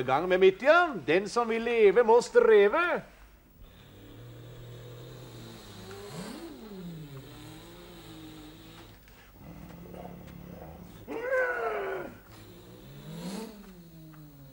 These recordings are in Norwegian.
i gang med mitt, ja. Den som vil leve, må streve.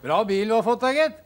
Bra bil du har fått deg, gitt.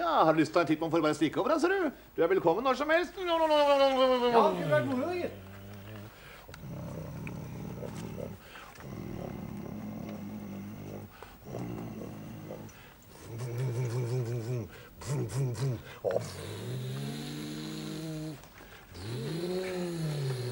Ja, har du lyst til å ta en titt på den for å bare stikke over, ser du? Du er velkommen når som helst. Ja, du er god moro, gitt.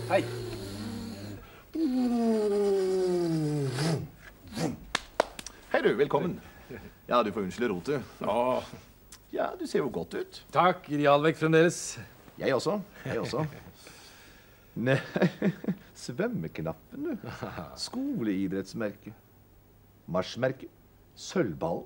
Hei. Hei, du. Velkommen. Ja, du får unnskylde rotet. Ja, du ser jo godt ut. takk. Realvekt fremdeles. Jeg også. Jeg også. Nei, svømmeknappen, du. Skoleidrettsmerke. Marsjmerke. Sølvballen.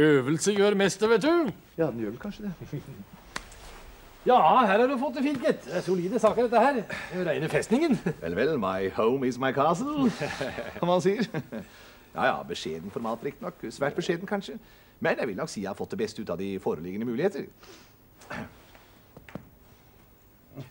Øvelse gjør mester, vet du. Ja, den gjør vel kanskje det. Ja, her har du fått det fint, gitt. Det solide saker, dette her. Er Reine festningen. Vel, vel, my home is my castle, som man sier. Ja, ja, beskjeden format riktignok. Svært beskjeden, kanskje. Men jeg vil nok si jeg har fått det beste ut av de foreliggende muligheter.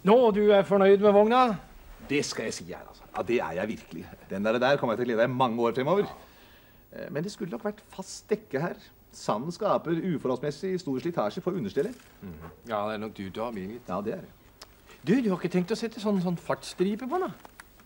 Nå, du er fornøyd med vogna? Det skal jeg si her, altså. Ja, det er jeg virkelig. Den der, der kommer jeg til å glede deg mange år fremover. Eh, Men det skulle nok vært fast dekke her. Sanden skaper uforholdsmessig stor slitasje på understellet. Ja, det er nok du du har ha. Ja, det er det. Du, du har ikke tenkt å sette sånn, sånn fartsstripe på den? da?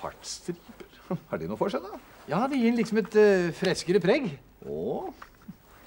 Fartsstriper. Har det noe for seg, da? Ja, det gir den liksom et uh, freskere preg. Å,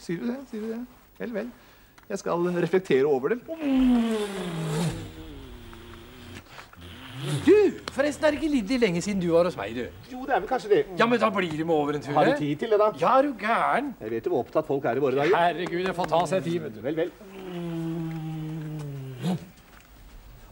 sier du det? Sier du det? Vel, vel. Jeg skal reflektere over det. Du, forresten er det ikke liddig lenge siden du var hos meg, du. Jo, det er vel kanskje det. Ja, men da blir det med over en tur. Har du eh? tid til det, da? Ja, er du gæren? Jeg vet jo hvor opptatt folk er i våre dager. Herregud, det får ta seg tid, vet du. Vel, vel.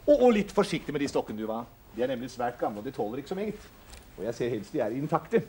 Og, og litt forsiktig med de stokkene du var. De er nemlig svært gamle, og de tåler ikke så meget. Og jeg ser helst de er intakte.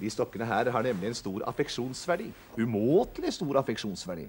De stokkene her har nemlig en stor affeksjonsverdi. Umåtelig stor affeksjonsverdi.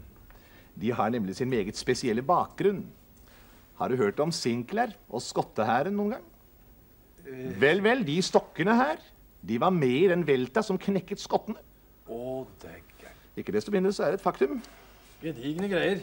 De har nemlig sin meget spesielle bakgrunn. Har du hørt om Sinclair og skottehæren noen gang? Vel, vel, de stokkene her, de var med i den velta som knekket skottene. Å, dæggen. Ikke desto mindre så er det et faktum. Gedigne greier.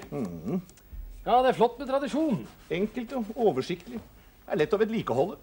Ja, det er flott med tradisjon. Enkelt og oversiktlig. Det Er lett å vedlikeholde.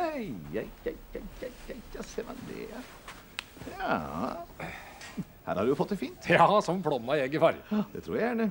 Ja, ja, ja, ja, ja, ja, se hva det er. Ja Her har du jo fått det fint. Ja, som plomma i egget Ja, Det tror jeg gjerne.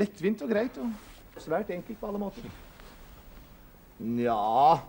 Lettvint og greit og svært enkelt på alle måter. Nja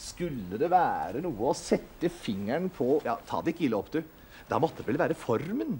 Skulle det være noe å sette fingeren på Ja, ta det ikke ille opp, du. Da måtte det vel være formen.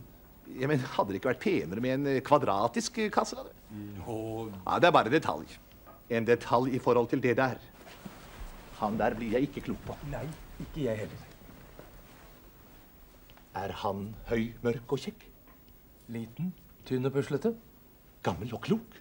Jeg mener, Hadde det ikke vært penere med en eh, kvadratisk eh, kasse? da? du? Ja, Det er bare detalj. En detalj i forhold til det der. Han der blir jeg ikke klok på. Nei, ikke jeg heller. Er han høy, mørk og kjekk? Liten, tynn og puslete. Gammel og klok?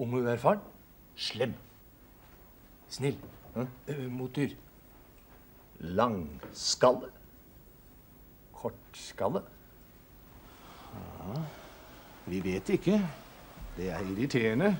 Ung og uerfaren. Slem? Snill. Hm? Mot dyr. Langskalle? Kortskalle. Vi vet ikke. Det er irriterende.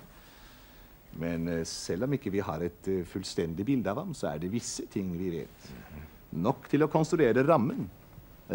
Men eh, selv om ikke vi har et eh, fullstendig bilde av ham, så er det visse ting vi vet. Nok til å konstruere rammen.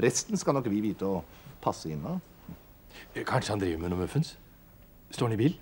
Resten skal nok vi vite å passe inn av. Eh, Kanskje han driver med noe muffens? Står han i bil?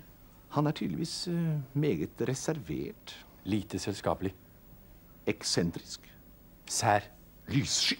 Han er tydeligvis meget reservert. Lite selskapelig. Eksentrisk. Sær. Lyssky.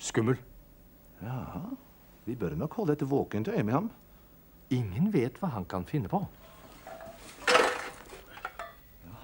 Skummel. Vi bør nok holde et våkent øye med ham. Ingen vet hva han kan finne på.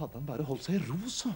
Hadde han bare holdt seg i ro, så.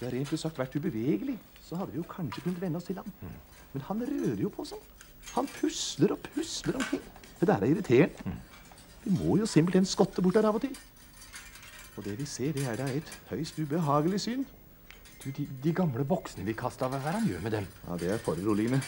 Det har rent ut sagt vært ubevegelig. Så hadde vi jo kanskje kunnet venne oss til ham. Men han rører jo på seg. Han pusler og pusler omkring. Det der er irriterende. Vi må jo simpelthen skotte bort der av og til. Og det vi ser, det er da et høyst ubehagelig syn. Du, de, de gamle boksene vi kasta, hva er han gjør med dem? Ja, det er foruroligende.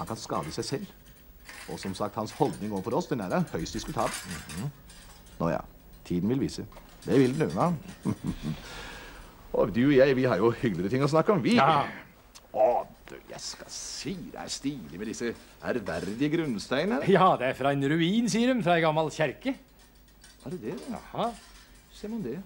Han kan skade seg selv. Og som sagt, hans holdning overfor oss, den er da høyst diskutabel. Nå ja, tiden vil vise. Det vil den unna. Og du og jeg, vi har jo hyggeligere ting å snakke om, vi. Ja. Å, du, jeg skal si det er stilig med disse ærverdige grunnsteinene. Ja, det er fra en ruin, sier de, fra ei gammel kjerke. Er det det? Ja. Jaha. Ser man det?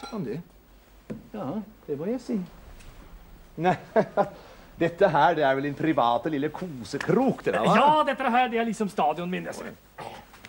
Ser man det? Ja, det må jeg si. Nei, dette her det er vel din private lille kosekrok, det der, va? Ja, dette her, det er liksom stadionet min.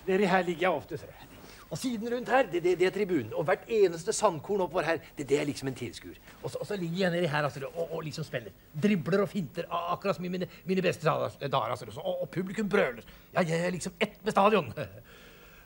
Dere her ligger jeg ofte, ser. Og siden rundt her, det, det, det er tribunen. Og hvert eneste sandkorn oppover her, det, det er liksom en tilskuer. Og, så- ligger jeg nedi her altså, og, og liksom spiller. Dribler og finter, akkurat som i mine, mine beste dager. Altså, og, og publikum brøler. Ja, jeg er liksom ett med stadion.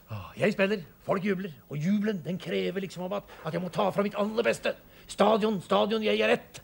Ah, Jeg spiller, folk jubler, og jubelen den krever liksom om at, at jeg må ta fra mitt aller beste. Stadion, stadion, jeg er ett.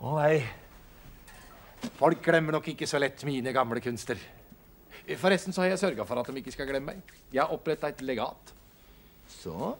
Å nei, folk glemmer nok ikke så lett mine gamle kunster. Forresten så har jeg sørga for at de ikke skal glemme meg. Jeg har oppretta et legat. Så,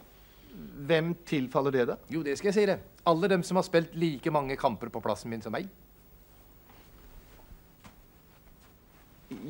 hvem tilfaller det da? Jo, det skal jeg si det. Alle dem som har spilt like mange kamper på plassen min som meg.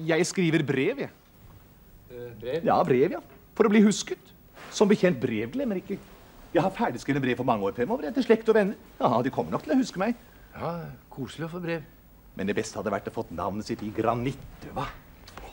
Jeg skriver brev, jeg. brev? Ja, brev, ja. For å bli husket. Som bekjent, brev glemmer ikke. Jeg har ferdigskrevet brev for mange år fremover til slekt og venner. Ja, De kommer nok til å huske meg. Ja, koselig å få brev. Men det beste hadde vært å fått navnet sitt i granitt. hva?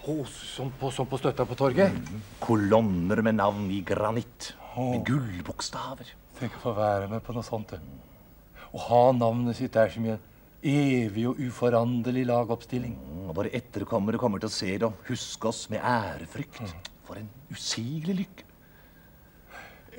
Oh, som, på, som på støtta på torget? Kolonner med navn i granitt. Med gullbokstaver. Tenk å få være med på noe sånt. Å ha navnet sitt der som i en evig og uforanderlig lagoppstilling. Og Våre etterkommere kommer til å se det og huske oss med ærefrykt. For en usigelig lykke.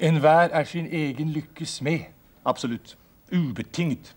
Enhver er sin egen lykkes smed. Absolutt. Ubetinget.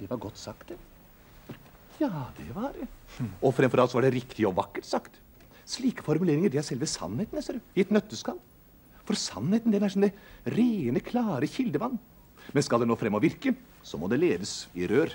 Det var godt sagt, det. Ja, det var det. Og fremfor alt så var det riktig og vakkert sagt. Slike formuleringer det er selve sannheten, ser du, i et nøtteskall. For sannheten den er som det rene, klare kildevann. Men skal det nå frem og virke, så må det ledes i rør.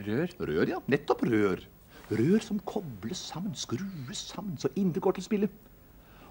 Rør? Rør, ja. Nettopp rør. Rør som kobles sammen, skrues sammen, så intet går til spille.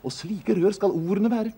Og slike rør skal ordene være.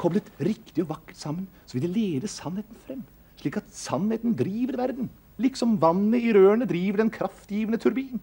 Koblet riktig og vakkert sammen, så vil det lede sannheten frem. Slik at sannheten driver verden. Liksom vannet i rørene driver den kraftgivende turbin.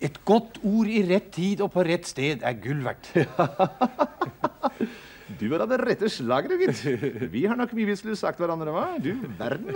Et godt ord i rett tid og på rett sted er gull verdt. Du er av det rette slaget, du, gitt. Vi har nok mye vi skulle sagt hverandre, hva? Du verden.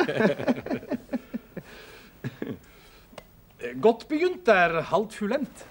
Godt begynt er halvt fullendt.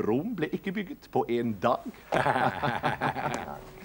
Rom ble ikke bygget på en dag.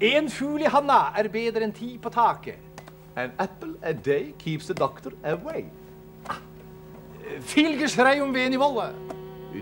En fugl i handa er bedre enn ti på taket. An apple a day keeps the doctor away. Filgers reium ven i volle.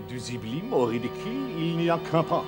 Du sublime og ridicule, il n'y a qu'un pas.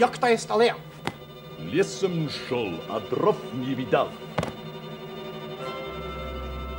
Jakta est alene. Lesem skjold av drofni vidal.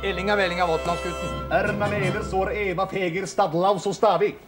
Ellinga vellinga Våtlandsgutten. Erna mener sår Eva Feger Stadlaus og Stavik.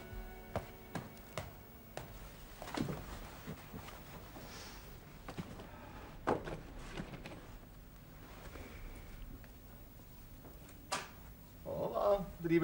Og hva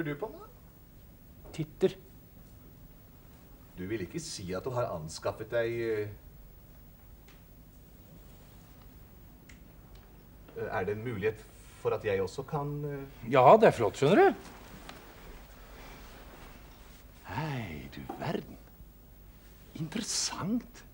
driver du på med? Titter. Du vil ikke si at du har anskaffet deg eh, Er det en mulighet for at jeg også kan eh, Ja, det er flott, skjønner du. Hei, du verden. Interessant.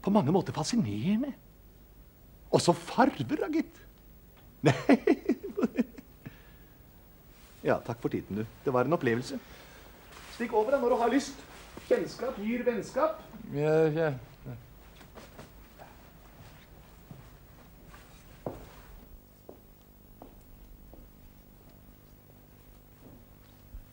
På mange måter fascinerende. Også farver, da, gitt. Nei Ja, takk for tiden, du. Det var en opplevelse. Stikk over da når du har lyst. Kjennskap gir vennskap. Ja, ja.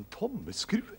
En tommeskrue.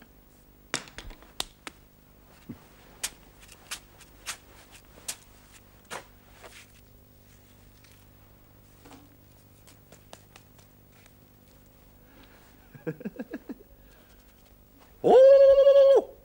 oh!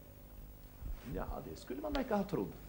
Ja, det skulle man da ikke ha trodd.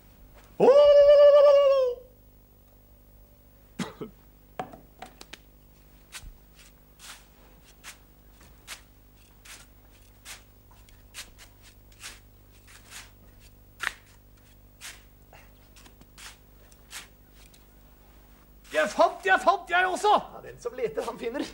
Jeg fant, jeg også! Ja, den som leter, han finner.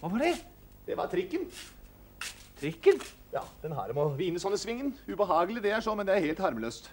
Hva var det? Det var trikken. Trikken? Ja, den her må vine sånn i svingen. Ubehagelig det er så, men det er helt harmløst.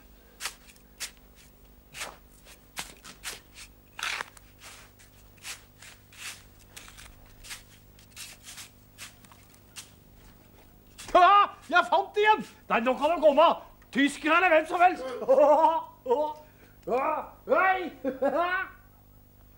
Ja, jeg fant det igjen! Nei, nå kan han komme! Tyskere eller hvem som helst! Hei!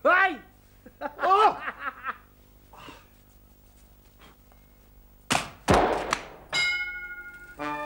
Hei!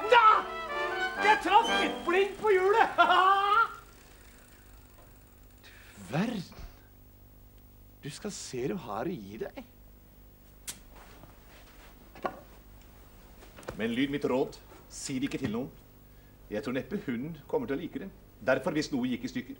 Da! Jeg traff litt blink på hjulet! Verden. Du skal se du har å gi deg. Men lyd mitt råd. Si det ikke til noen. Jeg tror neppe hun kommer til å like det. Derfor hvis noe gikk i stykker.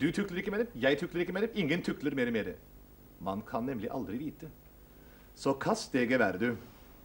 Du tukler ikke med dem, jeg tukler ikke med dem, ingen tukler mer med det. Man kan nemlig aldri vite. Så kast det geværet, du.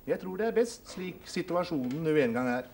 Jeg tror det er best slik situasjonen nå en gang er.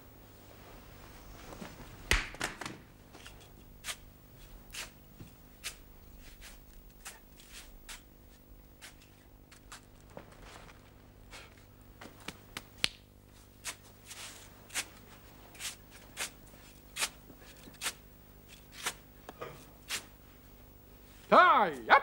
Hei, ja.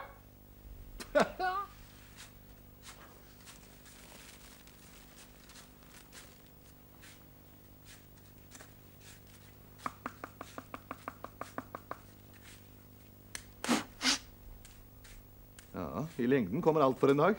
Ja, I lengden kommer alt for en dag.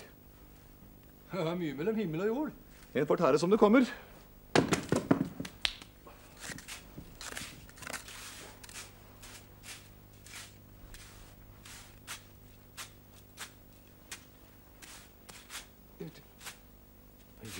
Det er mye mellom himmel og jord. En får ta det som det kommer.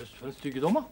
Jøss, for en styggedom, da.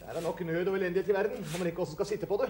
Det er nok nød og elendighet i verden, om man ikke også skal sitte på det.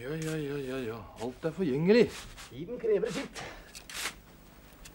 Ja, ja, ja, ja, ja. Alt er forgjengelig. Tiden krever sitt.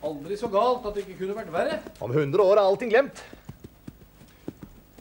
Aldri så galt at det ikke kunne vært verre. Om 100 år er allting glemt.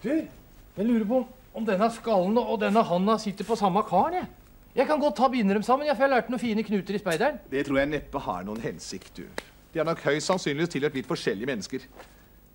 Du, jeg lurer på om, denne skallen og denne handa sitter på samme karen, jeg. Jeg kan godt ta binde dem sammen, jeg, for jeg lærte noen fine knuter i speideren. Det tror jeg neppe har noen hensikt, du. De har nok høyst sannsynligvis tilhørt litt forskjellige mennesker.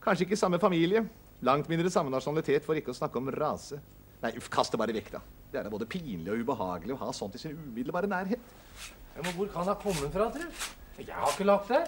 Kanskje ikke samme familie, langt mindre samme nasjonalitet, for ikke å snakke om rase. Nei, uff, kast det bare vekk, da. Det er da både pinlig og ubehagelig å ha sånt i sin umiddelbare nærhet. Ja, men hvor kan det ha kommet fra, tror du? Jeg har ikke lagt det.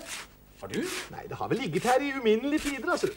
Har du? Nei, det har vel ligget her i uminnelige tider, altså.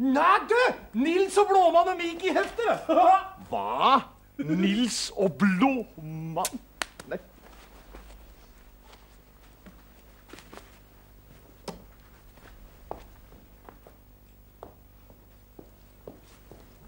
Nei, du! Nils Blåmann i heftet! Hva? Nils og Blåmann? Nei.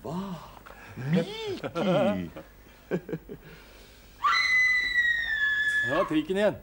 Hva? Miki? ja, trikken igjen.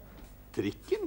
Trikken?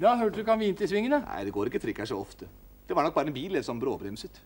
Ja, hørte du ikke han hvinte i svingene? Nei, det går ikke trikk her så ofte. Det var nok bare en bil som bråbremset.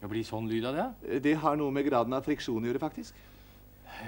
Det blir sånn lyd av det? Det har noe med graden av friksjon å gjøre, faktisk.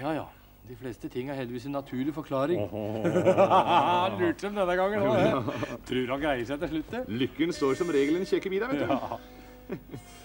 Ja, ja. De fleste ting er heldigvis en naturlig forklaring. Han lurte dem denne gangen òg. Tror han greier seg til slutt, det. Lykken står som regel en kjekke bida, vet du. Ja.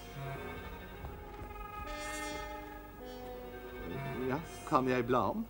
Ja, kan jeg bla om?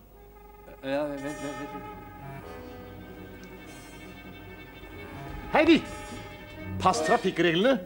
Ja, vent, vent, vent. Heidi! Pass trafikkreglene.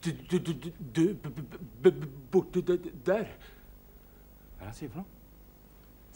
Du, du, du, du, du b- b- b- b- Borte der. Hva er det han sier for noe?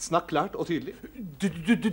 Snakk klart og tydelig. Du, du, du,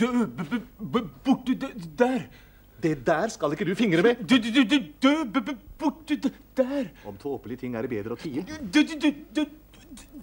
du b- b- b- Borte der-. Det der skal ikke du fingre med. Du, du, du, du, du b- b- Borte der-. Om tåpelige ting er det bedre å tie. Du, du, du, du,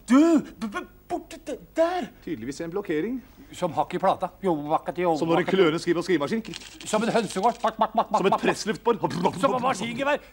du b- b- Borte der-. Tydeligvis en blokkering. Som hakk i plata. Som når en kløne skriver på skrivemaskin. Som en hønsegård. Som et pressluftbår. Som et maskingevær.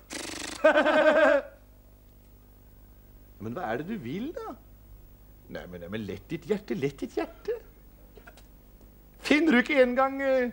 Men hva er det du vil, da? Nei, men, men lett ditt hjerte, lett ditt hjerte. Finner du ikke engang eh,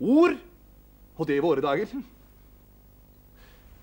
ord? Og det i våre dager.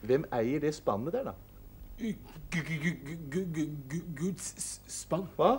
Hvem eier det spannet der, da? Guds spann. Hva?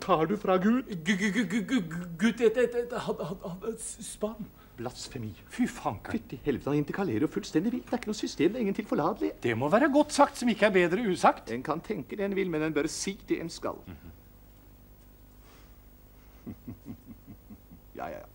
Tar du fra Gud? Gud, et, spann. Blasfemi. Fy fanker. Fytti helvete, han interkalerer jo fullstendig vilt. Det er ikke noe system, det er ingen tilforlatelig. Det må være godt sagt, som ikke er bedre usagt. En kan tenke det en vil, men en bør si det en skal. ja, ja, ja.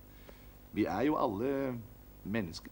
Vi er jo alle mennesker.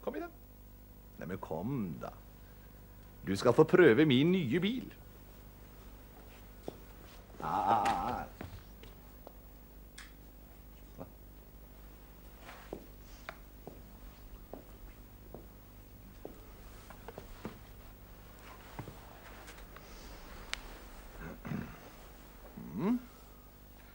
Kom igjen. Nei, men kom, da. Du skal få prøve min nye bil. Ah,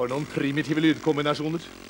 For noen primitive lydkombinasjoner.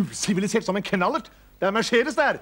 Usivilisert som en knallert. Det er Mercedes der.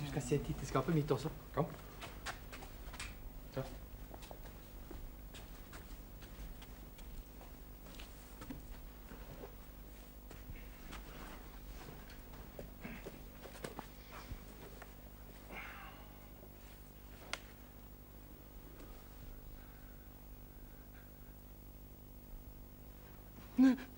Du skal se titteskapet mitt også. Kom. Så.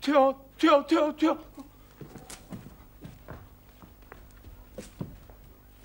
Tja, tja.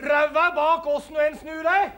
Ræva bak oss når en snur deg.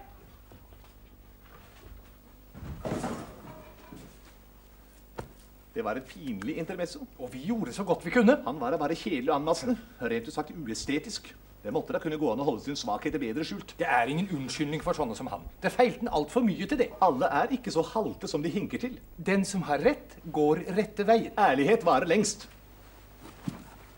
Det var et pinlig intermesso. Og vi gjorde så godt vi kunne. Han var da bare kjedelig og anmassende. Rent ut sagt uestetisk. Det måtte da kunne gå an å holde sin svakhet bedre skjult. Det er ingen unnskyldning for sånne som han. Det feilte han altfor mye til det. Alle er ikke så halte som de hinker til. Den som har rett, går rette veien. Ærlighet varer lengst.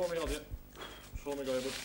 Så mye hadde jeg. Så mye ga jeg bort.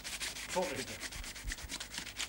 Så mye fikk jeg.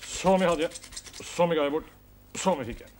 Så mye hadde jeg. Så mye ga jeg bort. Så mye fikk jeg.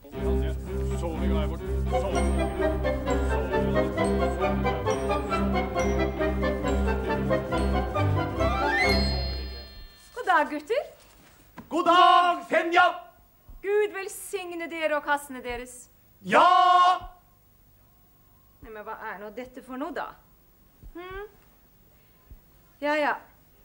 Så mye hadde jeg. Så mye ga jeg bort. Så mye fikk jeg. Så mye hadde jeg. Så mye ga jeg bort. God dag, gutter. God dag, Fenja! Gud velsigne dere og kassene deres. Ja! Nei, men hva er nå dette for noe, da? Hm? Ja, ja.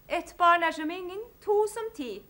Ett barn er som ingen, to som ti.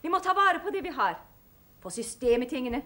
Vi må ta vare på det vi har. På system i tingene.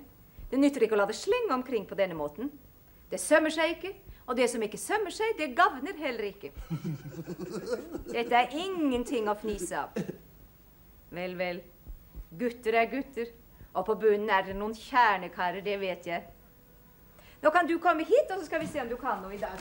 Det nytter ikke å la det slenge omkring på denne måten. Det sømmer seg ikke, og det som ikke sømmer seg, det gagner heller ikke. Dette er ingenting å fnise av. Vel, vel. Gutter er gutter, og på bunnen er det noen kjernekarer, det vet jeg. Nå kan du komme hit, og så skal vi se om du kan noe i dag.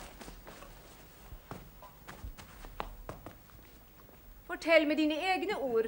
Fortell med dine egne ord.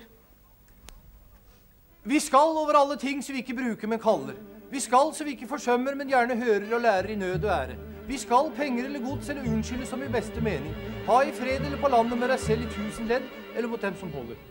Vi skal over alle ting så vi ikke bruker, men kaller. Vi skal så vi ikke forsømmer, men gjerne hører og lærer i nød og ære. Vi skal penger eller gods eller unnskylde som i beste mening. Ha i fred eller på landet med deg selv i tusen ledd, eller mot dem som holder.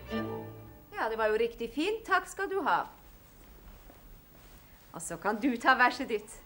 Ja, det var jo riktig fint. Takk skal du ha. Og så kan du ta verset ditt.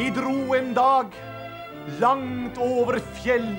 De dro en dag langt over fjell.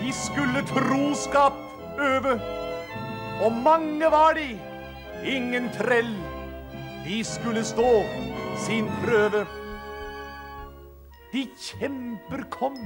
De skulle troskap øve, og mange var de, ingen trell. De skulle stå sin prøve. De kjemper kom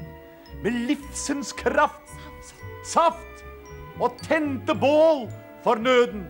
med livsens kraft, saft og tente bål for nøden.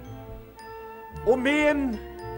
Og med en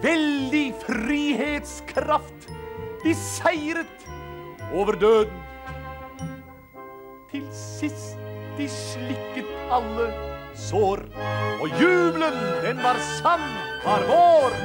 veldig frihetskraft de seiret over døden. Til sist de slikket alle sår, og jubelen, den var sann, var vår.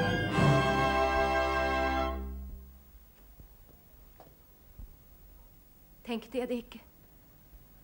Tenk dere det ikke.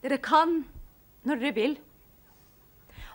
Dere kan når dere vil.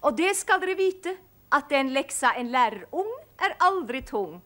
Og det skal dere vite, at den leksa en lærer ung, er aldri tung.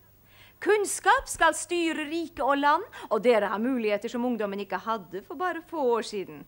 Kunnskap skal styre rike og land, og dere har muligheter som ungdommen ikke hadde for bare få år siden.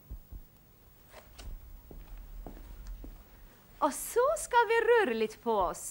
Og så skal vi røre litt på oss.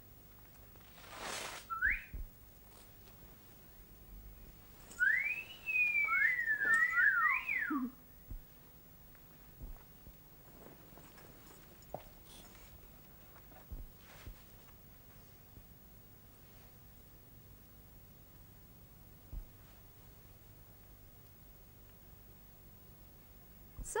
Så.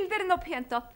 Still dere nå opp.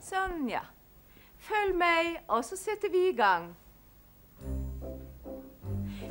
Sånn, ja. Følg meg, og så setter vi i gang.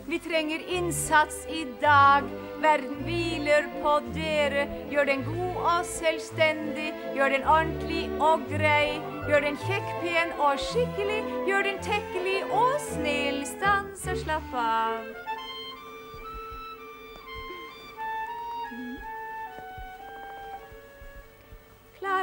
Vi trenger innsats i dag. Verden hviler på dere. Gjør den god og selvstendig. Gjør den ordentlig og grei. Gjør den kjekk, pen og skikkelig. Gjør den tekkelig og snill. Stans og slapp av.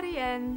igjen.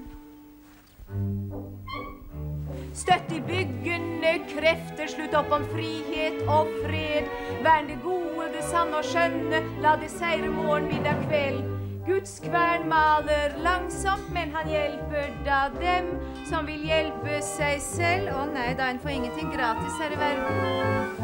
Støtt de byggende krefter, slutt opp om frihet og fred. Vern det gode, det sanne og skjønne, la det seire morgen, middag, kveld. Guds kvern maler langsomt, men han hjelper da dem som vil hjelpe seg selv. Å nei da, en får ingenting gratis her i verden.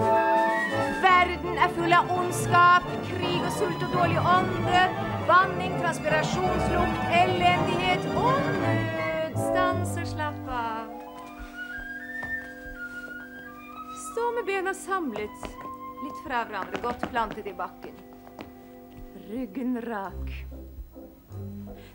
Verden er full av ondskap, krig og sult og dårlig ånde. Banning, transpirasjonslukt, elendighet og nød. Stans og slapp av. Stå med bena samlet, litt fra hverandre, godt plantet i bakken. Ryggen rak.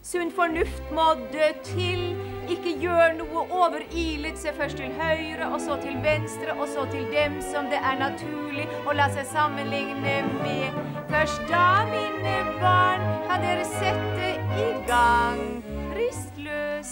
Sunn fornuft må dø til. Ikke gjør noe overilet. Se først til høyre, og så til venstre, og så til dem som det er naturlig å la seg sammenligne med. Først da, mine barn, kan dere sette i gang. Rist løs.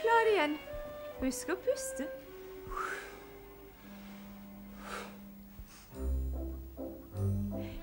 Klar igjen. Husk å puste.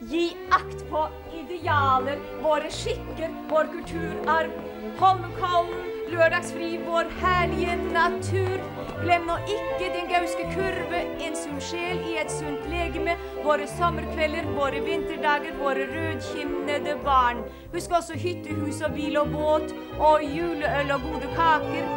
Gi akt på idealer, våre skikker, vår kulturarv. Holmenkollen, lørdagsfri, vår herlige natur. Glem nå ikke din gauske kurve, en sunn sjel i et sunt legeme. Våre sommerkvelder, våre vinterdager, våre rødkinnede barn. Husk også hyttehus og bil og båt, og juleøl og gode kaker.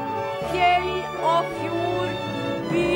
Fjell og fjord, by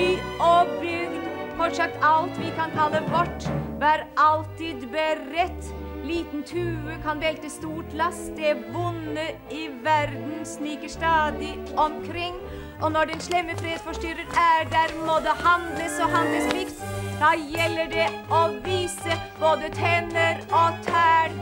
og bygd. Kort sagt alt vi kan kalle vårt. Vær alltid beredt. Liten tue kan velte stort lass. Det vonde i verden sniker stadig omkring. Og når den slemme fredsforstyrrer er der, må det handles og handles kvikt. Da gjelder det å vise både tenner og tær.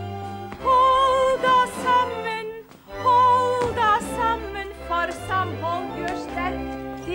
Hold da sammen, hold da sammen, for samhold.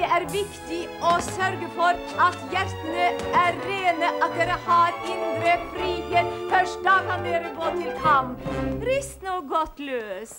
Det er viktig å sørge for at hjertene er rene, at dere har indre frihet. Først da kan dere gå til kamp. Rist nå godt løs.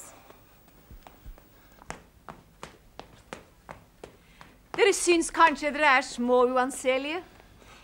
Dere syns kanskje dere er små uanselige.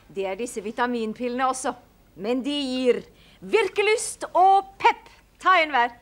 Det er disse vitaminpillene også. Men de gir virkelyst og pepp. Ta en hver.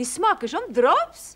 De smaker som drops.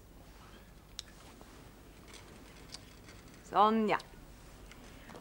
Sånn, ja.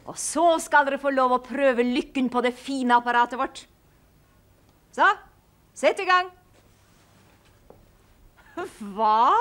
Og så skal dere få lov å prøve lykken på det fine apparatet vårt. Så, sett i gang. Hva?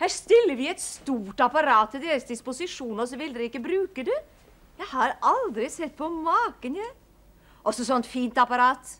Her stiller vi et stort apparat til deres disposisjon, og så vil dere ikke bruke det? Jeg har aldri sett på maken, jeg. Også sånt fint apparat.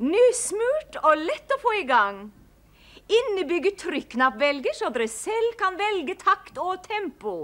Nysmurt og lett å få i gang. Innebygget trykknappvelger, så dere selv kan velge takt og tempo.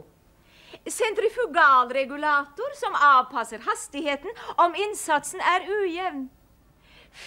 Sentrifugalregulator som avpasser hastigheten om innsatsen er ujevn.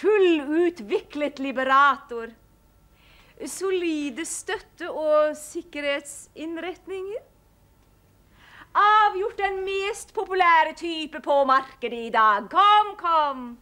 Fullutviklet liberator. Solide støtte- og sikkerhetsinnretninger. Avgjort den mest populære type på markedet i dag. Kom, kom!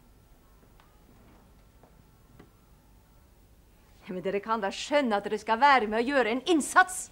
Men dere kan da skjønne at dere skal være med å gjøre en innsats.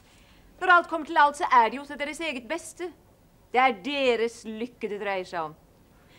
Når alt kommer til alt, så er det jo til deres eget beste. Det er deres lykke det dreier seg om.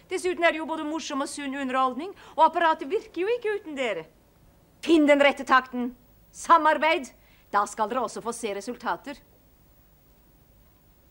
Dessuten er det jo både morsom og sunn underholdning, og apparatet virker jo ikke uten dere. Finn den rette takten. Samarbeid. Da skal dere også få se resultater.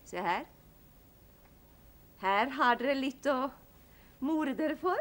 Se her. Her har dere litt å more dere for.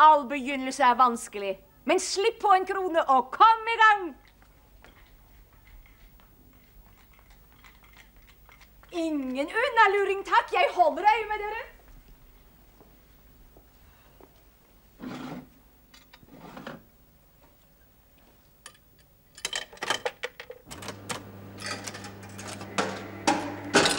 All begynnelse er vanskelig, men slipp på en krone og kom i gang! Ingen unnaluring, takk. Jeg holder øye med dere.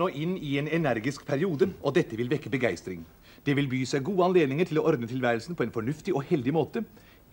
Nå inn i en energisk periode, og dette vil vekke begeistring. Det vil by seg gode anledninger til å ordne tilværelsen på en fornuftig og heldig måte.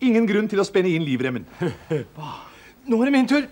Ingen grunn til å spenne inn livremmen. Nå er det min tur.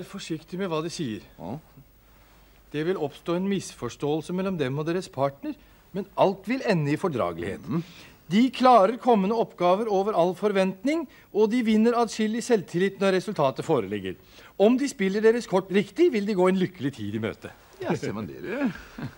Vær forsiktig med hva de sier. Det vil oppstå en misforståelse mellom dem og deres partner, men alt vil ende i fordragelighet. De klarer kommende oppgaver over all forventning, og de vinner adskillig selvtillit når resultatet foreligger. Om de spiller deres kort riktig, vil de gå en lykkelig tid i møte. Ja, ser man det, du.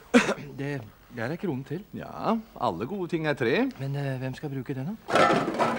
Det, der er kronen til. Ja, alle gode ting er tre. Men uh, hvem skal bruke den, da?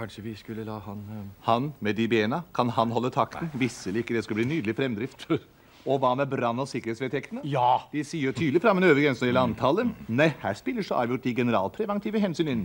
Kanskje vi skulle la han uh... Han med de bena, kan han holde takten? Visselig ikke det skulle bli nydelig fremdrift. Og hva med brann- og sikkerhetsvedtektene? Ja! De sier jo tydelig fram en øvre grense når det gjelder antallet. Nei, her spiller så avgjort de generalpreventive hensyn inn.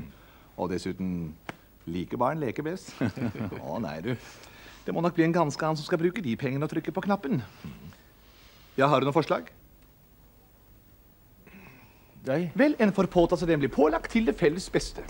Og dessuten like barn leker best. Å nei, du. Det må nok bli en ganske annen som skal bruke de pengene og trykke på knappen. Ja, har du noe forslag? Nei. Vel, en får påta seg den blir pålagt til det felles beste.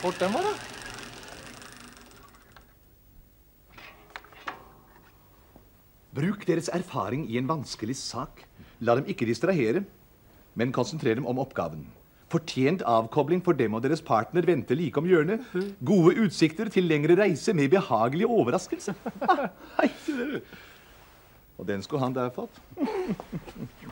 Kort den var, da. Bruk deres erfaring i en vanskelig sak. La dem ikke distrahere, men konsentrer dem om oppgaven. Fortjent avkobling for dem og deres partner venter like om hjørnet. Gode utsikter til lengre reise med behagelig overraskelse. Ah, hei. Og den skulle han der fått.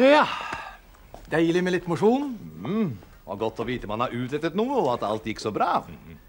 Ja. Deilig med litt mosjon. Og godt å vite man har utrettet noe, og at alt gikk så bra.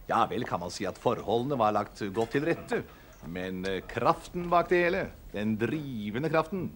Ja vel kan man si at forholdene var lagt godt til rette. Men eh, kraften bak det hele, den drivende kraften,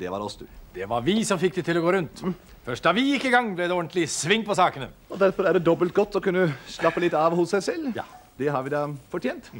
det var oss, du. Det var vi som fikk det til å gå rundt. Først da vi gikk i gang, ble det ordentlig sving på sakene. Og derfor er det dobbelt godt å kunne slappe litt av hos seg selv. Ja. Det har vi da fortjent.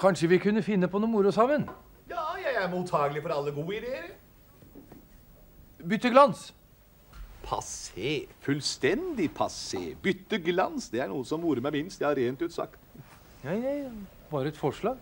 Kanskje vi kunne finne på noe moro sammen? Ja, jeg er mottagelig for alle gode ideer. Bytte glans. Passé. Fullstendig passé. Bytte glans, det er noe som morer meg minst. Ja, rent ut sagt. Nei, nei, bare et forslag.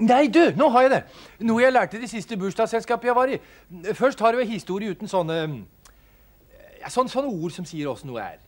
Nei, du, nå har jeg det! Noe jeg lærte i det siste bursdagsselskapet jeg var i. Først har du en historie uten sånne sånne, sånne ord som sier åssen noe er.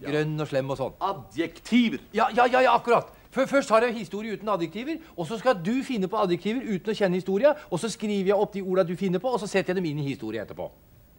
Grønn og slem og sånn. Adjektiver. Ja, ja, ja, ja akkurat. Før- Først har jeg historie uten adjektiver, og så skal du finne på adjektiver uten å kjenne historia, og så skriver jeg opp de orda du finner på, og så setter jeg dem inn i historie etterpå.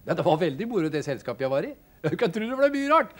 Ja, det var veldig moro, det selskapet jeg var i. Jeg kan tro det ble mye rart.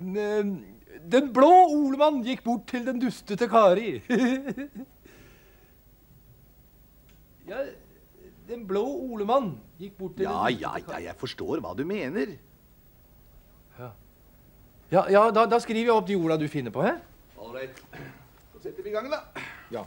Men, Den blå olemann gikk bort til den dustete Kari. ja, den blå olemann gikk bort til Ja, den ja, ja, jeg forstår hva du mener. Ja, ja da, da skriver jeg opp de orda du finner på? Ålreit. Så setter vi i gang, da. Ja.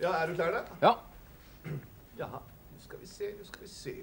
Ja, er du klar, da? Ja. Jaha. Nå skal vi se, nå skal vi se.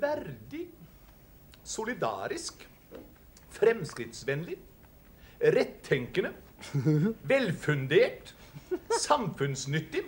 Verdig. Solidarisk. Fremskrittsvennlig. Rettenkende. Velfundert. Samfunnsnyttig.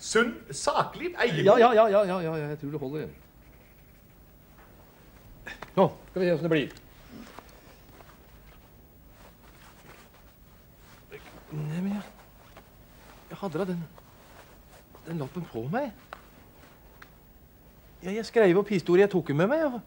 Sunn. Saklig. Eiendom. Ja, ja, ja, ja, ja, ja, jeg tror det holder. Skal vi se åssen det blir. Nei, men jeg, jeg hadde da den, den lappen på meg. Jeg, jeg skrev opp historien jeg tok den med meg.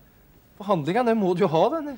Forhandlinga, den må du jo ha, den.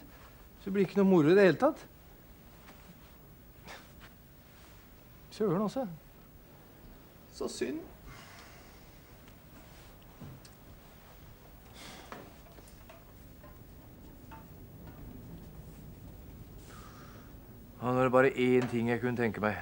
Så det blir ikke noe moro i det hele tatt. Søren også. Så synd. Nå er det bare én ting jeg kunne tenke meg.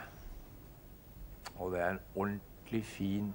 Og det er en ordentlig fin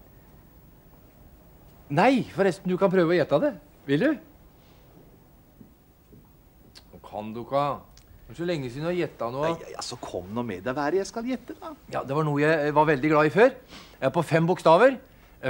Nei, forresten, du kan prøve å gjette det. Vil du? Kan du ikke? Det er så lenge siden du har gjetta noe. Nei, altså, kom nå med deg. Er jeg skal gjette, da? Ja, Det var noe jeg var veldig glad i før. Jeg er på fem bokstaver.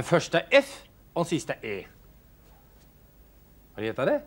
Første er F, og den siste er E. Har du gjetta det?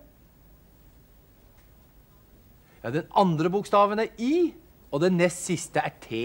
Ja, Den andre bokstaven er I, og den nest siste er T.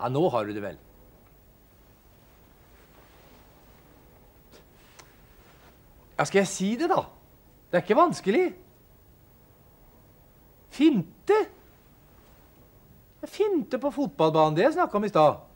Ja, nå har du det vel. Ja, skal jeg si det, da? Det er ikke vanskelig. Finte. Finte på fotballbanen, det jeg snakka om i stad.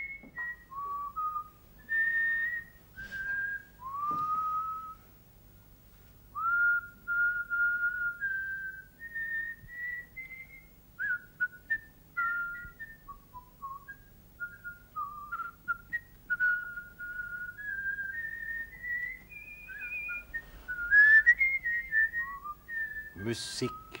Musikk.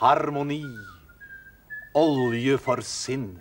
Harmoni. Olje for sinn.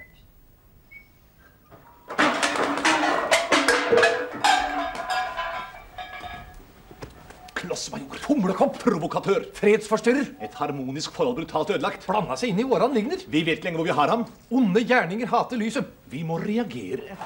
Klossmajor. Humlekopp, Provokatør. fredsforstyrrer, Et harmonisk forhold brutalt ødelagt. blanda seg inn i våre Ligner. Vi vet ikke lenger hvor vi har ham. Onde gjerninger hater lyset. Vi må reagere.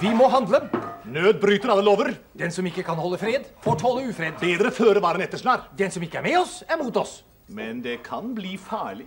Vi må handle. Nød bryter alle lover. Den som ikke kan holde fred, får tåle ufred. Bedre føre var enn ettersnar. Den som ikke er med oss, er mot oss. Men det kan bli farlig.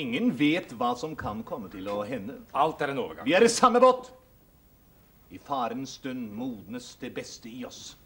Ingen vet hva som kan komme til å hende. Alt er en overgang. Vi er i samme båt. I farens stund modnes det beste i oss.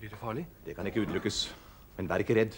Blir det farlig? Det kan ikke utelukkes. Men vær ikke redd.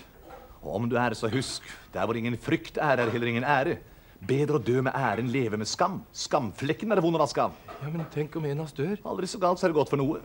Og om du er, så husk, der hvor ingen frykt er, er heller ingen ære. Bedre å dø med ære enn leve med skam. Skamflekken er det vond å vaske av. Ja, men tenk om en av oss dør. Aldri så galt så er det godt for noe.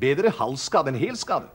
Bedre halv skade enn hel skade.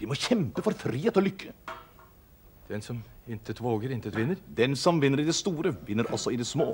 Vi må kjempe for frihet og lykke. Den som intet våger, intet vinner. Den som vinner i det store, vinner også i det små.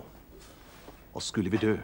Og skulle vi dø,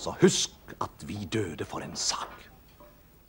så husk at vi døde for en sak.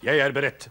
Jeg er beredt.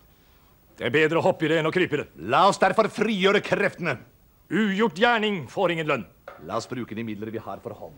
Det er bedre å hoppe i det enn å krype i det. La oss derfor frigjøre kreftene. Ugjort gjerning får ingen lønn. La oss bruke de midler vi har for hånd.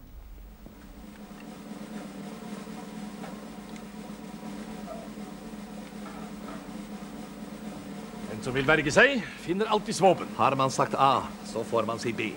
Den som vil verge seg, finner alltids våpen. Har man sagt A, så får man si B.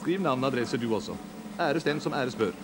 Skriv navn og adresse du også. Æres den som æres bør.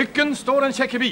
Lykken står en kjekke bi.